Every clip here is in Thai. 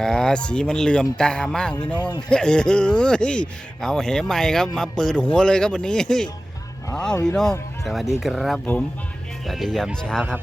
อ่าสีมันเหลื่อมตามากพี่น้องเออเอาแหใหม่ครับมาเปิดหัวเลยครับวันนี้อ้าวพี่น้อง สวัสดีครับผม สวัสดียามเช้าครับ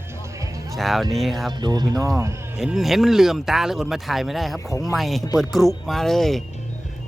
เช้านี้ครับดูพี่น้อง เห็นเห็นมันเหลื่อมตาเลยอดมาถ่ายไม่ได้ครับ ของใหม่เปิดกรุมาเลย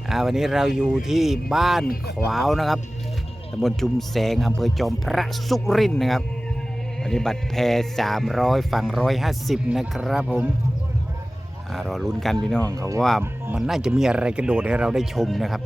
อ่าวันนี้เราอยู่ที่บ้านขวาวนะครับตำบลชุมแสงอำเภอจอมพระสุรินทร์นะครับวันนี้บัตรแพร300 ฝั่ง 150 นะครับผม รอลุ้นกันพี่น้องเขาว่ามันน่าจะมีอะไรกระโดดให้เราได้ชมนะครับ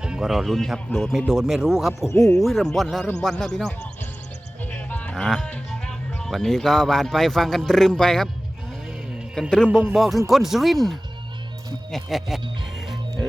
ผมก็รอลุ้นครับโดดไม่โดดไม่รู้ครับโอ้โหเริ่มบอลแล้วเริ่มบอลแล้วพี่น้องอ่าวันนี้ก็บานไปฟังกันตรึมไปครับ กันตรึมบ่งบอกถึงคนสุรินเอ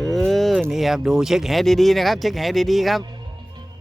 อนี่ครับดูเช็คแหดีๆนะครับ เช็คแหดีๆครับ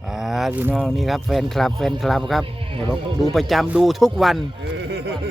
อ่าพี่น้องนี่ครับแฟนคลับแฟนคลับครับเดี๋ยวบอกดูประจำดูทุกวัน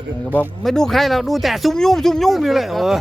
เออบอกไม่ดูใครเราดูแต่ซุ่มยุ่มซุ่มยุ่มอยู่เลยเออ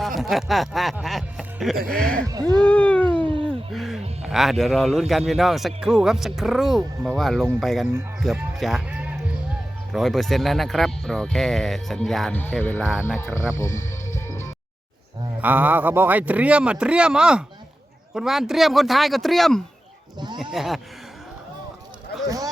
อ่าเดี๋ยวรอลุ้นกันพี่น้องสักครู่ครับสักครู่มาว่าลงไปกันเกือบจะร้อยเปอร์เซ็นต์แล้วนะครับ รอแค่สัญญาณแค่เวลานะครับผมอ่าเขาบอกให้เตรียมอะเตรียมอะคนวานเตรียมคนไทยก็เตรียม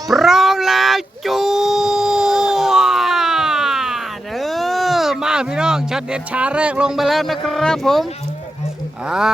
พร้อมแล้วจูดเออมา พี่น้องช็อตเด็ดชาแรกลงไปแล้วนะครับผมอ่า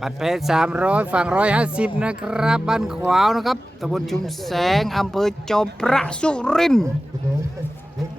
ปัดเพชรสามร้อยฝั่งร้อยห้าสิบนะครับบ้านขวาวนะครับตำบลชุมแสงอำเภอจอมพระสุรินทร์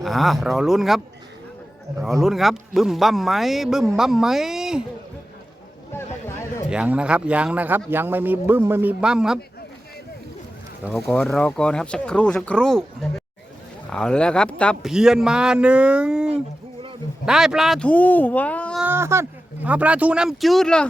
อ่ารอลุ้นครับรอลุ้นครับบึ้มบั้มไหมบึ้มบั้มไหมยังนะครับยังนะครับยังไม่มีบึ้มไม่มีบั้มครับรอก่อนรอก่อนครับสักครู่สักครู่เอาแล้วครับตะเพียนมาหนึ่ง ได้ปลาทูว้านเอาปลาทูน้ำจืดเหรอ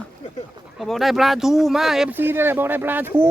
เขาบอกได้ปลาทูมาเอฟซีนี่แหละบอกได้ปลาทู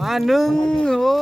มาหนึ่งโอ้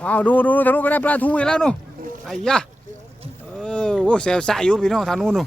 เอาดูดูทางนู้นก็ได้ปลาทูอีกแล้วนู่นไอ้ยะเออโอ้แซวสะอยู่พี่น้องทางนู้นนู่น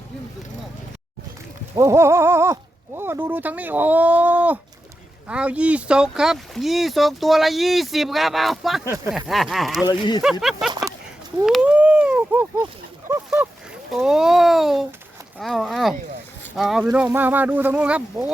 โอ้โหโอ้โหโอ้ดูดูทางนี้โอ้เอายี่สกครับยี่สกตัวละยี่สิบครับเอามาตัวละยี่สิบ โอ้เอาเอาเอาเอาพี่น้องมามาดูทางนู้นครับโอ้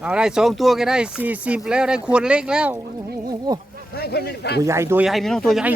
เอาได้สองตัวก็ได้สี่สิบแล้วได้ขวดเล็กแล้วโอ้โหตัวใหญ่ตัวใหญ่พี่น้องตัวใหญ่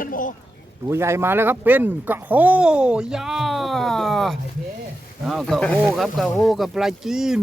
ตัวใหญ่มาแล้วครับเป็นกระโหยาเอากระโหครับกระโหกับปลาจีน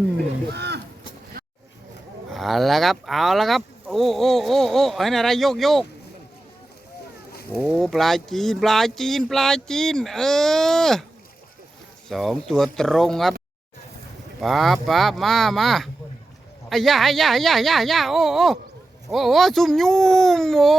เอาละครับเอาละครับ โอ้โอ้โอ้โอ้เห็นอะไรโยกโยก โอ้ปลาจีนปลาจีนปลาจีน เออสองตัวตรงครับป้าป้ามามาอ้ย่าอ้ย่าอ้ย่าไอ้ย่าอ้ย่าโอ้โอ้โอ้โอ้ซุ่มยุ่มโอ้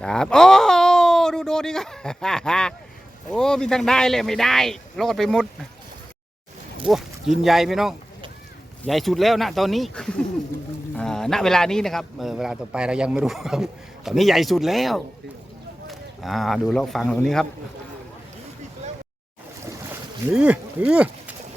สามโอ้ดูโดดดิครับโอ้มีทางได้เลยไม่ได้รอดไปหมดโอ้กินใหญ่พี่น้อง ใหญ่สุดแล้วนะตอนนี้ อ่าณเวลานี้นะครับเออเวลาต่อไปเรายังไม่รู้ครับ ตอนนี้ใหญ่สุดแล้วอ่าดูลองฟังตรงนี้ครับอืออือ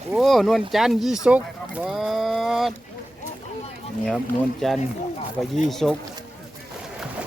โอ้นวลจันทร์ยี่สกวัดนี่ครับนวลจันทร์แล้วก็ยี่สก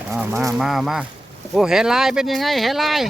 มามามามาโอ้แหลายเป็นยังไงแหลาย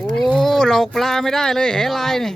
โอ้หลอกปลาไม่ได้เลยแหลายนี่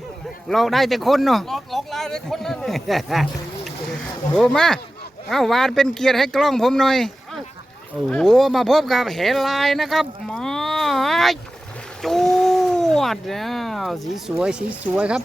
หลอกได้แต่คนเนาะล็อกล็อกลายเลยคนนั้นโอ้มา เอาวานเป็นเกียรติให้กล้องผมหน่อย โอ้โห มาพบกับเฮลายนะครับ มาจวดแล้วสีสวยสีสวยครับ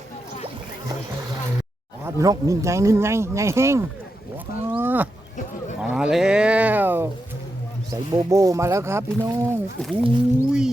พี่นกนินไงนินไงไงแห้งมาแล้ว ใส่โบโบมาแล้วครับพี่น้องโอ้ย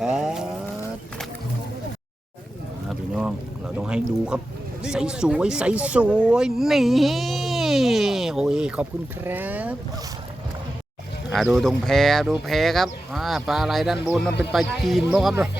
ครับนะพี่น้อง เราต้องให้ดูครับ ใสสวยใสสวยนี่ โอ้ยขอบคุณครับอ่าดูตรงแพดูแพครับอ่าปลาอะไรด้านบนนั่นเป็นปลาจีนมั้งครับเนอะ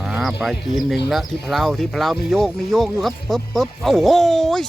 อ่าปลาจีนหนึ่งแล้วที่เพลาที่เพลามีโยกมีโยกอยู่ครับปึ๊บปึ๊บโอ้โห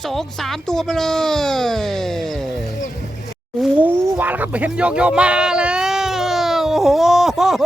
สองสามตัวไปเลยโอ้มาแล้วครับเห็นโยกโยกมาแล้วโอ้โห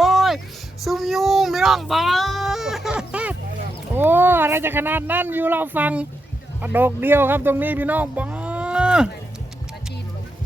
ซุ่มยุ่มไม่ต้องบ้าโอ้อะไรจะขนาดนั้นอยู่เราฟังดอกเดียวครับตรงนี้พี่น้องบ้า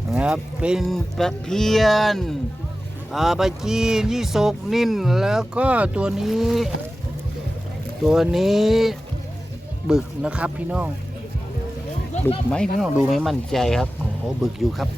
นะครับเป็นตะเพียนอาปลาจีนยี่สกนิ่นแล้วก็ตัวนี้ ตัวนี้บึกนะครับพี่น้อง บึกไหมพี่น้องดูไม่มั่นใจครับโอ้บึกอยู่ครับ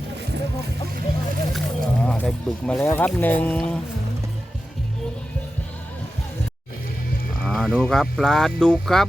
อ๋อได้บึกมาแล้วครับหนึ่งอ่าดูครับปลาดุกครับ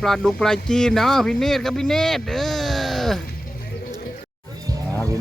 ปลาดุกปลาจีนเนาะพี่เนตรครับพี่เนตรเออ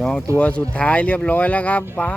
น้องตัวสุดท้ายเรียบร้อยแล้วครับปลา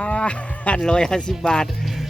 ร้อยห้าสิบบาท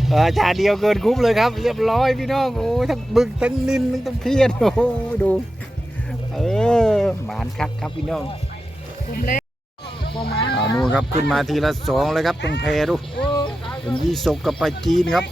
เออชาเดียวเกินคุ้มเลยครับ เรียบร้อยพี่น้องโอ้ยทั้งบึกทั้งนินทั้งตะเพียนโอ้โหดูเออหมานคักครับพี่น้องเอานู่นครับขึ้นมาทีละสองเลยครับตรงแพดูเป็นยี่สกกับปลาจีนครับ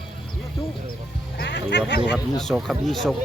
ดูครับดูครับยี่สกครับยี่สก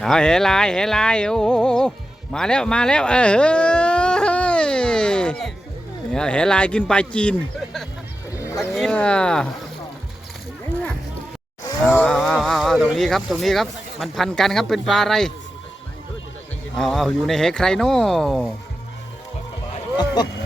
เอาเฮลายเฮลายโอ้โหมาแล้วมาแล้วเออเฮ้ย เนี่ยเฮลายกินปลาจีนปลาจีนเอาเอาเอาเอาตรงนี้ครับตรงนี้ครับ มันพันกันครับเป็นปลาอะไรเอาเอาอยู่ในเหใครโน่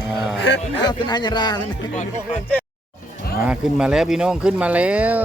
อ่าอ้าวเป็นอัญญารามาขึ้นมาแล้วพี่น้องขึ้นมาแล้ว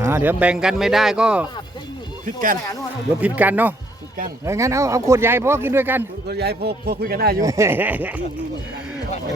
อ่าเดี๋ยวแบ่งกันไม่ได้ก็ผิดกันเดี๋ยวผิดกันเนาะ ผิดกันเอองั้นเอาเอาขวดใหญ่พอกินด้วยกันคนใหญ่พวกพวกคุยกันได้อยู่ เอ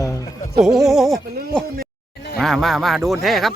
อโอ้โหมามามาโดนแท้ครับ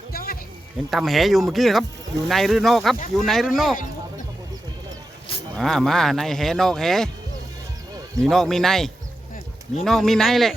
เห็นตำแหอยู่เมื่อกี้ครับ อยู่ในหรือนอกครับ อยู่ในหรือนอก มามาในแหนอกแหมีนอกมีใน มีนอกมีในแหละ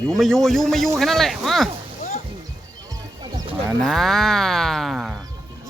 อยู่ไม่อยู่อยู่ไม่อยู่แค่นั้นแหละมามานะ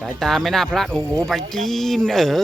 สายตาไม่น่าพลาด โอ้โห ไปจีน เอ้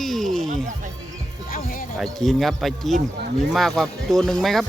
ย ไปจีนครับ ไปจีน มีมากกว่าตัวหนึ่งไหมครับ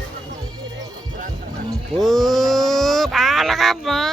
ปึ๊บเอาแล้วครับมา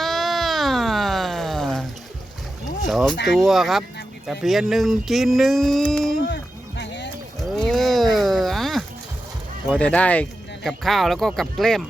สองตัวครับตะเพียนหนึ่งจีนหนึ่งเอออะพอจะได้กับข้าวแล้วก็กับแกล้ม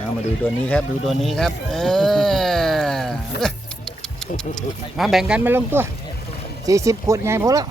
เอามาดูตัวนี้ครับ ดูตัวนี้ครับ เออ มาแบ่งกันมาลงตัว40ขวดไงพอแล้ว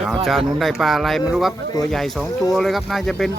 เอาจานุนได้ปลาอะไรไม่รู้ครับ ตัวใหญ่สองตัวเลยครับ น่าจะเป็น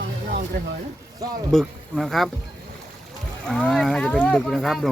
บึกนะครับ อ่า น่าจะเป็นบึกนะครับดู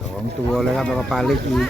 สองตัวเลยครับแล้วก็ปลาเล็กอีก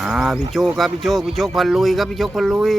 อ่าพี่โชคครับพี่โชคพี่โชคพันลุยครับพี่โชคพันลุย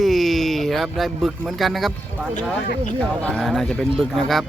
ครับได้บึกเหมือนกันนะครับ อ่า น่าจะเป็นบึกนะครับ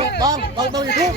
อ่าต้องต้องต้องยูทูบ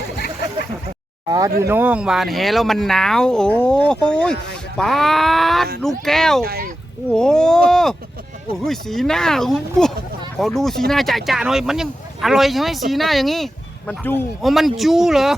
อ๋อพี่น้องหวานแหแล้วมันหนาว โอ้โหยปาดลูกแก้ว โอ้โหโอ้โหสีหน้าอู้หูขอดูสีหน้าจ่าๆหน่อย มันยังอร่อยใช่ไหมสีหน้าอย่างนี้ มันจูโอ้มันจูเหรอ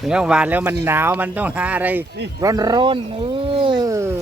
พี่น้องหวานแล้วมันหนาวมันต้องหาอะไร ร้อนๆเออ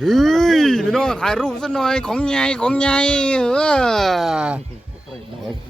เฮ้ยพี่น้องถ่ายรูปซะหน่อยของใหญ่ของใหญ่เออ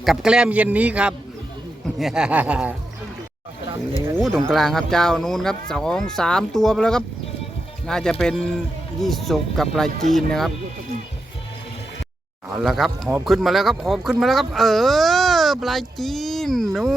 กับแกล้มเย็นนี้ครับโอ้โหตรงกลางครับเจ้านูนครับสองสามตัวไปแล้วครับ น่าจะเป็นยี่สกกับปลาจีนนะครับเอาละครับหอบขึ้นมาแล้วครับหอบขึ้นมาแล้วครับ เออปลาจีนโอ้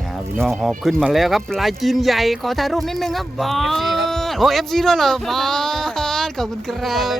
นะพี่น้องหอบขึ้นมาแล้วครับปลาจีนใหญ่ขอถ่ายรูปนิดนึงครับบอสโอ้เอฟซีด้วยเหรอบอสขอบคุณครับ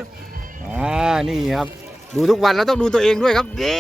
อ่านี่ครับ ดูทุกวันเราต้องดูตัวเองด้วยครับเย้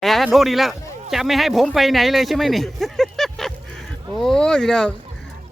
แอร์โดนอีกแล้ว จะไม่ให้ผมไปไหนเลยใช่ไหมนี่ โอ้ยพี่น้อง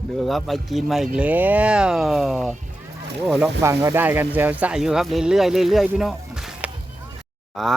ดูครับไปกินมาอีกแล้วโอ้ลองฟังก็ได้กันแซวซะอยู่ครับเรื่อยๆเรื่อยๆพี่น้องอ่า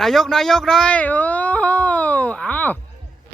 นายกนายกหน่อยโอ้เอา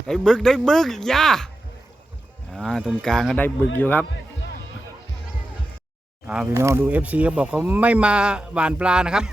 ได้บึกได้บึกอย่าอ่าตรงกลางก็ได้บึกอยู่ครับ อ่าพี่น้องดู FC เขาบอกเขาไม่มาหวานปลานะครับ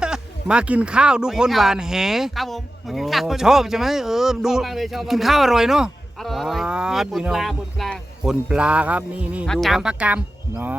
มากินข้าวดูคนหวานแหครับผมโอ้ชอบใช่ไหมเออดูชอบมากเลยชอบมากเลยกินข้าวอร่อยเนาะ อร่อยปลานี่ปนปลาปนปลาผลปลาครับนี่นี่ผักดูกามคผัรับกกามนอ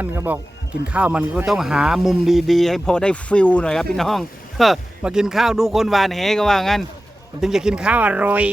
นเขาบอกกินข้าวมันก็ต้องหามุมดีๆ ให้พอได้ฟิลหน่อยครับพี่น้องเฮ้อมากินข้าวดูคนหวานแหก็ว่างั้น มันถึงจะกินข้าวอร่อย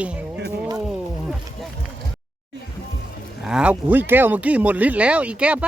โอ้อ้าวอุ้ยแก้วเมื่อกี้หมดลิตรแล้วอีกแก้วไป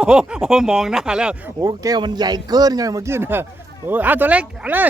โอ้โอมองหน้าแล้วโอ้แก้วมันใหญ่เกินไงเมื่อกี้นะโอ้เอาตัวเล็กเอาเลย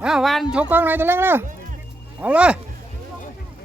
เอาวานโชว์กล้องหน่อยตัวเล็กเลยเอาเลย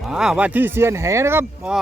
อ่าว่าที่เซียนแหนะครับว้า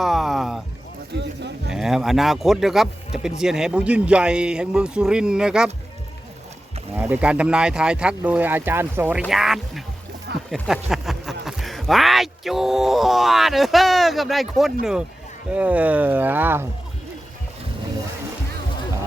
แหมอนาคตนะครับ จะเป็นเซียนแห่ผู้ยิ่งใหญ่แห่งเมืองสุรินทร์นะครับโดยการทำนายทายทักโดยอาจารย์โสรยานไอ้จวดเออกับได้คนหนูเอออ้าว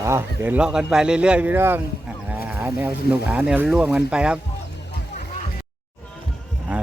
อ้าวเดินเลาะกันไปเรื่อยๆพี่น้องหาแนวสนุกหาแนวร่วมกันไปครับ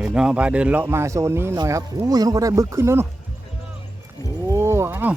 พี่น้องพาเดินเลาะมาโซนนี้หน่อยครับโอ้ยยังก็ได้บึกขึ้นแล้วเนอะโอ้เอ้า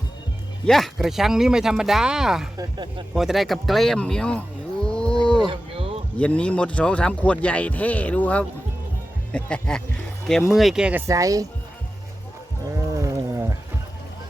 ยะกระชังนี้ไม่ธรรมดา พอจะได้กับเกลมพี่น้องโอ้เย็นนี้หมดสองสามขวดใหญ่เท่ดูครับ แกเมื่อยแกกระไซ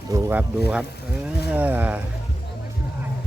ดูครับดูครับเออ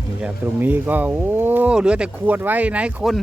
นี่ครับตรงนี้ก็โอ้เหลือแต่ขวดไว้ไหนคน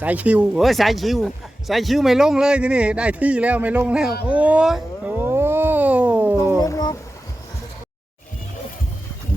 สายชิวเออสายชิว สายชิวไม่ลงเลยที่นี่ได้ที่แล้วไม่ลงแล้ว โอ้ยโอ้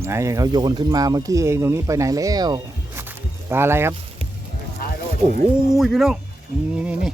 ไหนเขาโยนขึ้นมาเมื่อกี้เองตรงนี้ไปไหนแล้วปลาอะไรครับโอ้ยพี่น้องนี่นี่นี่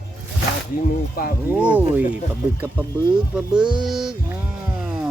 ฝีมือป้าโอ้มือยปลาบึกกับปลาบึกปลาบึกอ้า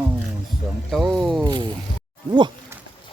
วสองโตว้า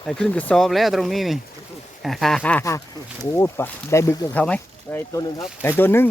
ได้ครึ่งกระสอบแล้วตรงนี้นี่ โอ้ปะได้บึกกับเขาไหมในตัวหนึ่งครับได้ตัวหนึ่ง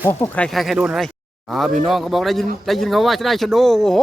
โอ้โหใครใครใครโดนอะไรอ่าพี่น้องเขาบอกได้ยินได้ยินเขาว่าจะได้ชะโดโอ้โห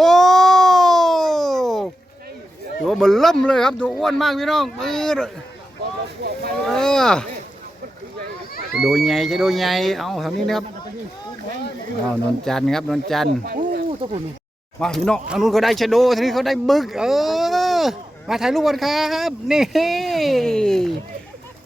ตัวเบลเริ่มเลยครับตัวอ้วนมากพี่น้องปื้ดเออจะโดยใหญ่จะโดยใหญ่เอาทางนี้นะครับเอานนจันทร์ครับนนจันทร์โอ้ตัวคุณ มาพี่น้องทางนู้นเขาได้ชะโดทางนี้เขาได้บึก เออ มาถ่ายรูปกันครับนี่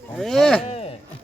เออ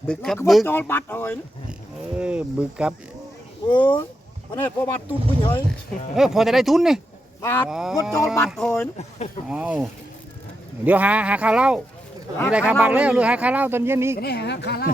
บึกครับบึกจอลบัตรเอาไว้นะเออบึกครับโอ้ยวันนี้พอบัตรตุ้นไปเหยเออพอจะได้ทุนนี่บาทวัดจอลบัตรเอาไว้นะเอาเดี๋ยวหาหาข้าวเหล้านี่ได้ข้าวบักแล้วหรือหาข้าวเหล้าตอนเย็นนี้นี่ฮะค่าเหล้า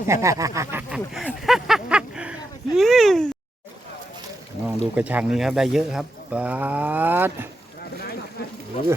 น้องดูกระชังนี้ครับได้เยอะครับบาดเออ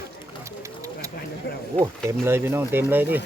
โอ้เต็มเลยพี่น้องเต็มเลยดิ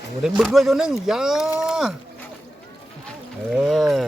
โอ้ได้บึกด้วยตัวหนึงอยาเออ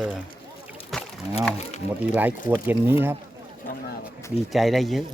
เอาหมดอีกหลายขวดเย็นนี้ครับ ดีใจได้เยอะ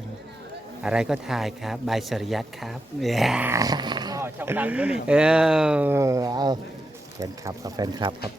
อะไรก็ถ่ายครับบายสริยัตครับช่องดังด้วยนี่เออเอาแฟนคลับครับแฟนคลับครับ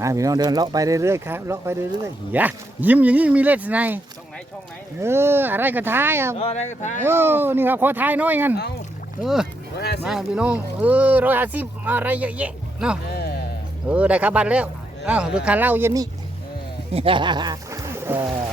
มาพี่น้องเดินเลาะไปเรื่อยๆครับเลาะไปเรื่อยๆอย่ายิ้มอย่างนี้มีเลสในช่องไหนช่องไหนเอออะไรก็ท้ายครับเออได้ก็ทายเออนี่ครับขอท้ายน้อยงั้นเอาเออร้อยห้าสิมาบพี่น้องเออร้อยห้าสิบอะไรเยอะแยะเนาะเออเออได้ครับบัตรแล้วอ้าวดูคาเหล้าเย็นนี้ เออเออ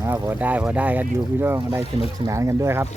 อ่าพอได้พอได้กันอยู่พี่น้องได้สนุกสนานกันด้วยครับ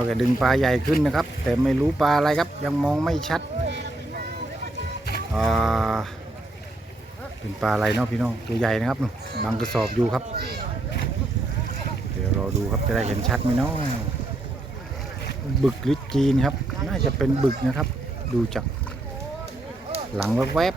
เอาก็ดึงปลาใหญ่ขึ้นนะครับ แต่ไม่รู้ปลาอะไรครับ ยังมองไม่ชัดเป็นปลาอะไรเนาะพี่น้องตัวใหญ่นะครับนู่นบังกระสอบอยู่ครับ เดี๋ยวรอดูครับจะได้เห็นชัดไหมเนาะบึกหรือจีนครับ น่าจะเป็นบึกนะครับ ดูจากหลังแวบ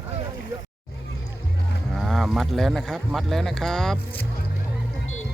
ๆมัดแล้วนะครับ มัดแล้วนะครับ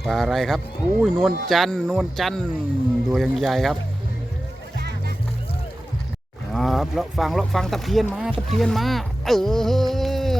ปลาอะไรครับ อุ้ยนวลจันทร์นวลจันทร์ตัวยังใหญ่ครับครับเลาะฟังเลาะฟังตะเพียนมาตะเพียนมา เอ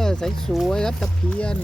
อใสสวยครับตะเพียน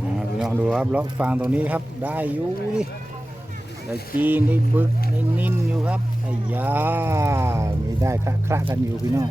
อ่าพี่น้องดูครับเลาะฟังตรงนี้ครับ ได้อยู่ดิได้จีนได้บึกได้นิ่มอยู่ครับไอ้ยามีได้คละคละกันอยู่พี่น้อง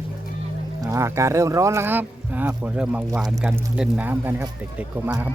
อ่าอากาศเริ่มร้อนแล้วครับอ่าคนเริ่มมาหวานกันเล่นน้ำกันครับ เด็กๆก็มาครับ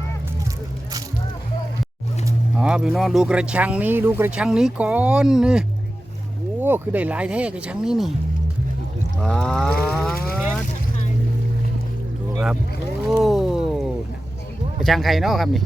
อ๋อพี่น้องดูกระชังนี้ดูกระชังนี้ก่อนนี่โอ้คือได้หลายแท้กระชังนี้นี่ปาดดูครับโอ้กระชังใครเนาะครับนี่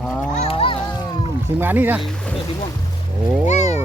อ๋อทีมงานนี่นะสีม่วงโอ้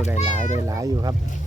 ได้หลายได้หลายอยู่ครับเ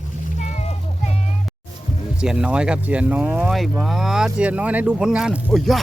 สียนน้อยครับเสียนน้อยบาสเสียนน้อยไหนดูผลงานโอ้ยยะ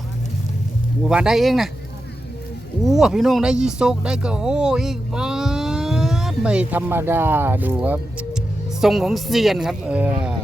อูบานได้เองนะอู้พี่น้องได้ยี่โศกได้ก็โอ้อีกบาสไม่ธรรมดาดูครับทรงของเสียนครับ เออ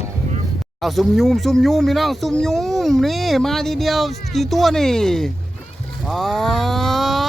เอาซุ่มยูมซุ่มยูมพี่น้องซุ่มยูมนี่มาทีเดียวกี่ตัวนี่บา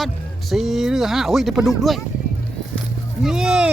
สสี่หรือห้าโอ้ยได้ปลาดุกด้วยนี่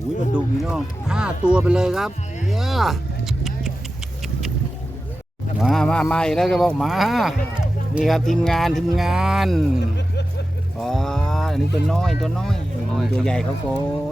โอ้ยปลาดุกพี่น้องห้าตัวไปเลยครับเย้ มามามาอีกแล้วก็บอกมา นี่ครับทีมงานทีมงานอ๋ออันนี้ตัวน้อยตัวน้อยดูตัวใหญ่เขาโก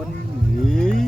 นเฮ้ย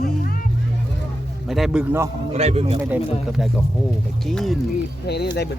ไม่ได้บึกเนาะไม่ได้บึกไม่ได้บึกกับได้ก็โอ้ไปกินมีเพลงนี้ได้เบิด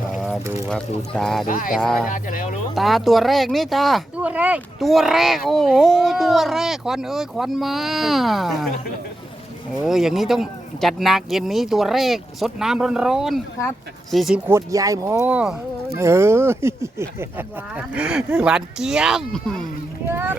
อ่าดูครับดูตาดูได้ตาสัญญาจะแล้วรู้ตาตัวแรกนี่ตา ตัวแรก ตัวแรก โอ้โหตัวแรกควันเอ้ยควันมา เอออย่างนี้ต้องจัดหนักเย็นนี้ตัวแรกสดน้ำร้อนครับ ๆสี่สิบขวดใหญ่พอเออหวานหวานเจี๊ยบเยอะ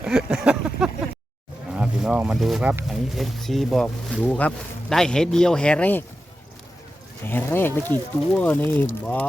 อ่าพี่น้องมาดูครับอันนี้เอฟซีบอกดูครับ ได้เหเดียวแห่แรกแห่แรกได้กี่ตัวนี่บ้า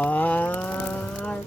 ส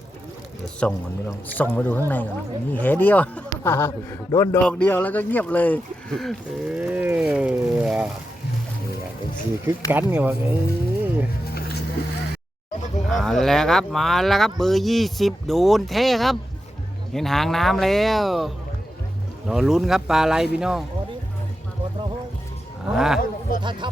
เดี๋ยวส่งมันพี่น้องส่งมาดูข้างในก่อนนี่เหเดียว โดนดอกเดียวแล้วก็เงียบเลยเออ นี่เอฟซีคึกกันไงวะเออมาแล้วครับมาแล้วครับเบอร์ยี่สิบโดนเท่ครับ เห็นหางน้ำแล้วรอลุ้นครับปลาอะไรพี่น้องอ่า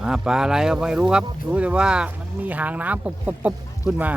อ่าปลาอะไรก็ไม่รู้ครับ รู้แต่ว่ามันมีหางน้ำปุ๊บปุ๊บปุ๊บขึ้นมา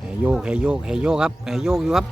แหโยกแหโยกแหโยกครับแหโยกอยู่ครับ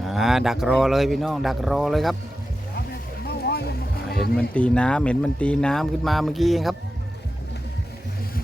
อ่าดักรอเลยพี่น้อง ดักรอเลยครับอ่า เห็นมันตีน้ำเห็นมันตีน้ำขึ้นมาเมื่อกี้เองครับ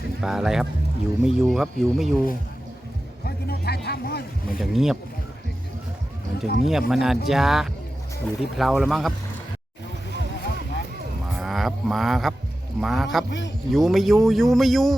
เป็นปลาอะไรครับ อยู่ไม่อยู่ครับ อยู่ไม่อยู่มันจะเงียบ มันจะเงียบมันอาจจะอยู่ที่เพลาแล้วมั้งครับ มาครับมาครับ มาครับ อยู่ไม่อยู่อยู่ไม่อยู่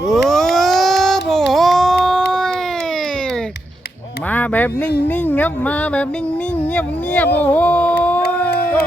เออโอ้โหยมาแบบนิ่งๆครับมาแบบนิ่งๆ เงียบๆโอ้โหย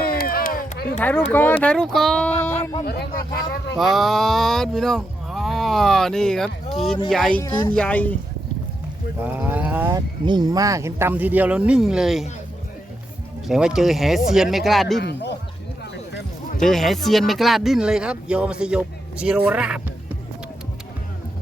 นี่ถ่ายรูปก่อนถ่ายรูปก่อนก่อนพี่น้องอ๋อนี่ครับกินใหญ่กินใหญ่ปาดนิ่งมากเห็นตำทีเดียวแล้วนิ่งเลยแสดงว่าเจอแหเซียนไม่กล้าดิ้น เจอแหเซียนไม่กล้าดิ้นเลยครับยอมสยบซีโรราบ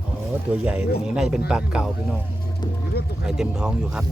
โอ้ตัวใหญ่ตัวนี้น่าจะเป็นปลาเก่าพี่น้องไข่เต็มท้องอยู่ครับ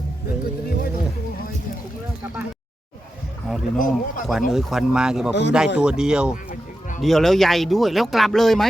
เออเอาพี่น้องควันเอ้ยควันมาแกบอกเพิ่งได้ตัวเดียว เดียวแล้วใหญ่ด้วยแล้วกลับเลยไหม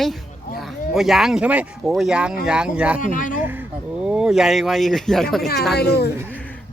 โอ้ยังใช่ไหมโอ้ยังยังยังโอ้ใหญ่กว่าอีกใหญ่กว่ากระชังอีก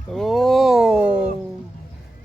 โอ้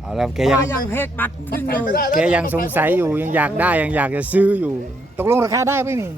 เอาแล้วแกยังยังเพชรบัตรทิ้งเลยแกยังสงสัยอยู่ยังอยากได้ยังอยากจะซื้ออยู่ ตกลงราคาได้ไหมนี่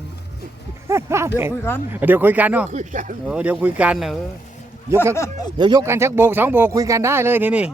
เดี๋ยวคุยกันเดี๋ยวคุยกันเนาะเออเดี๋ยวคุยกันเออยกสักเดี๋ยวยกกันชักโบกสองโบกคุยกันได้เลยทีนี่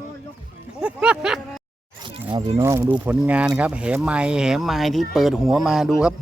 เอาพี่น้องมาดูผลงานครับ แหไม้แหไม้ที่เปิดหัวมาดูครับ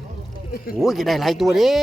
โอ้ยจะได้หลายตัวเด้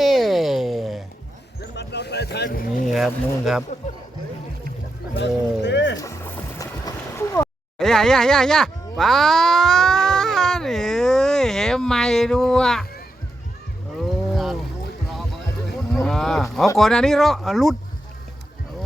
นี่ครับนู่นครับเออย่าย่าย่าย่าป้านี่เอ้ยแหไม้ดูอะโอ้อ่าเอก่อนอันนี้เราลุดโอ้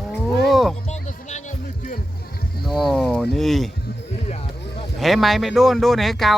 โน่นี่ แหใหม่ไม่โดนโดนแหเก่า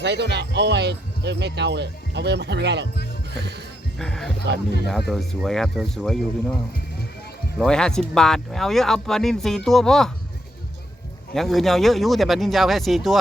ใส่ตัวน่ะเอาไว้เอ้ยไม่เก่าเลยเอาไปมันไม่ได้หรอกปลานินแล้วตัวสวยครับตัวสวยอยู่พี่น้องร้อยห้าสิบบาทไม่เอาเยอะเอาปลานินสี่ตัวพออย่างอื่นเอาเยอะอยู่แต่ปลานินจะเอาแค่สี่ตัว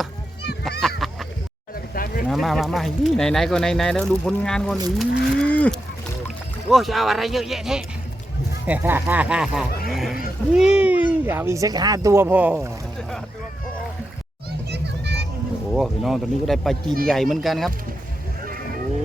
มามามามาอีไหนไหนๆก็ไหนไหนๆแล้วดูผลงานก่อนอีโอ้จะเอาอะไรเยอะแยะเท่ อีเอาอีกสักห้าตัวพอโอ้โหพี่น้องตัวนี้ก็ได้ปลาจีนใหญ่เหมือนกันครับ โอ้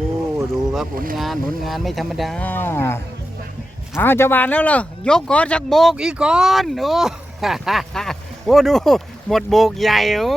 ดูครับผลงานผลงานไม่ธรรมดาอาจะบานแล้วเหรอยกก่อนสักโบกอีกก่อนโอ้โอ้ดูหมดโบกใหญ่โอ้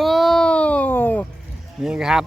นี่ครับ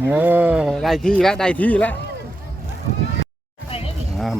เออได้ที่แล้วได้ที่แล้ว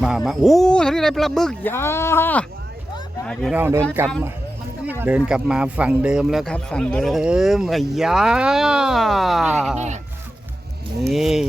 มามาโอ้ทางนี้ได้ปลาบึกยาอ่า พี่น้องเดินกลับมาเดินกลับมาฝั่งเดิมแล้วครับ ฝั่งเดิมอ้ยานี่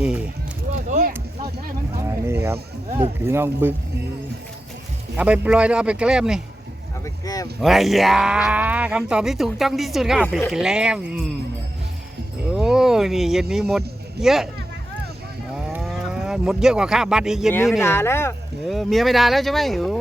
อ่านี่ครับบึกพี่น้องบึกเอาไปปล่อยแล้วเอาไปแกล้มนี่เอาไปแก้มว้ายยาคำตอบที่ถูกต้องที่สุดครับเอาไปแกล้มโอ้นี่เย็นนี้หมดเยอะอ่าหมดเยอะกว่าค่าบัตรอีกเย็นนี้ไม่นี่ด่าแล้วเออเมียไม่ได้แล้วใช่ไหมโอ้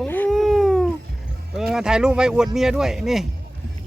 เออถ่ายรูปไว้อวดเมียด้วยนี่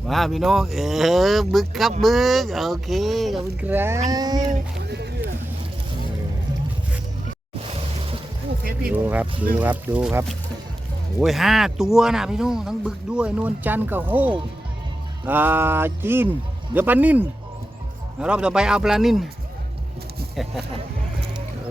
มาพี่น้องเออบึกครับบึกโอเคขอบคุณครับดูครับดูครับดูครับโอ้ยห้าตัวนะพี่น้องทั้งบึกด้วยนวลจันทร์กับโฮอ่าจีนเดี๋ยวปลานินรอบต่อไปเอาปลานินเอ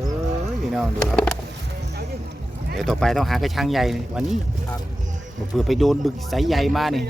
อพี่น้องดูครับเดี๋ยวต่อไปต้องหากระชังใหญ่วันนี้ เพื่อไปโดนบึกสายใหญ่มานี่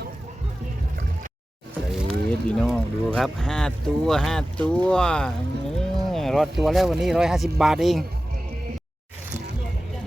เฮ้ยพี่น้องดูครับห้าตัวห้าตัวเออรอดตัวแล้ววันนี้ร้อยห้าสิบบาทเอง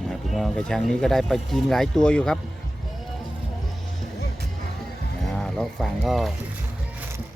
อ่าพี่น้องกระชังนี้ก็ได้ไปกินหลายตัวอยู่ครับแล้วฝังก็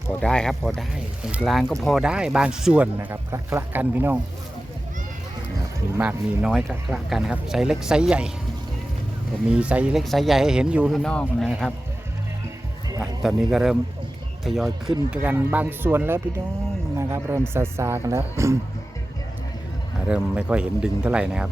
พอได้ครับพอได้ตรงกลางก็พอได้บางส่วนนะครับคละคละกันพี่น้องมีมากมีน้อยก็คละกันครับไซส์เล็กไซส์ใหญ่ ก็มีไซส์เล็กไซส์ใหญ่ให้เห็นอยู่พี่น้องนะครับอตอนนี้ก็เริ่มทยอยขึ้นกันบางส่วนแล้วพี่น้องนะครับ เริ่มซาซากันแล้ว เริ่มไม่ค่อยเห็นดึงเท่าไหร่นะครับ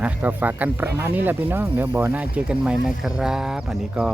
อะก็ฝากกันประมาณนี้แหละพี่น้องเดี๋ยวบ่อหน้าเจอกันใหม่นะครับ อันนี้ก็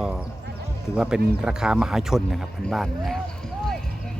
ถือว่าเป็นราคามหาชนนะครับบ้านๆนะครับ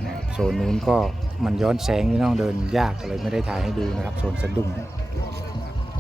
นะครับโซนนู้นก็มันย้อนแสงพี่น้องเดินยากก็เลยไม่ได้ถ่ายให้ดูนะครับโซนสะดุ้ง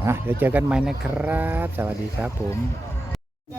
อะเดี๋ยวเจอกันใหม่นะครับ สวัสดีครับผม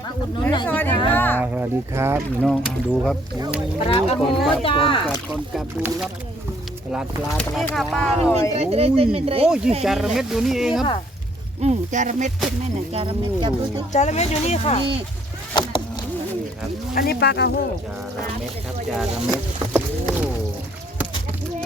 มาอุดหนุนหน่อยสิคะ อ่าสวัสดีครับพี่น้องดูครับโอ้ยปลากระพก่องนกลับจ้า ก่อนกลับก่อนกลับดูครับตลาดปลาตลาดนี่ปค่ะลาปลาโอ้อร่อยยโอ้ยที่จาระเม็ดอยู่นี่เองครับอืมจาระเม็ดเป็นไหมเนี่ยจาระเม็ดจับดูสิจาระเม็ดอยู่นี่ค่ะ นี่นี่ครับอันนี้ปลากระโฮงจาระเม็ดครับจาระเม็ดโอ้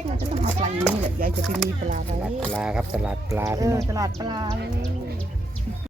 เราจะต้องเอา ปลาอย่างนี้แหละยายจะไปมีปลาไว้ตลาดปลาครับตลาดปลาเอพี่อน้องตลาดปลาเลย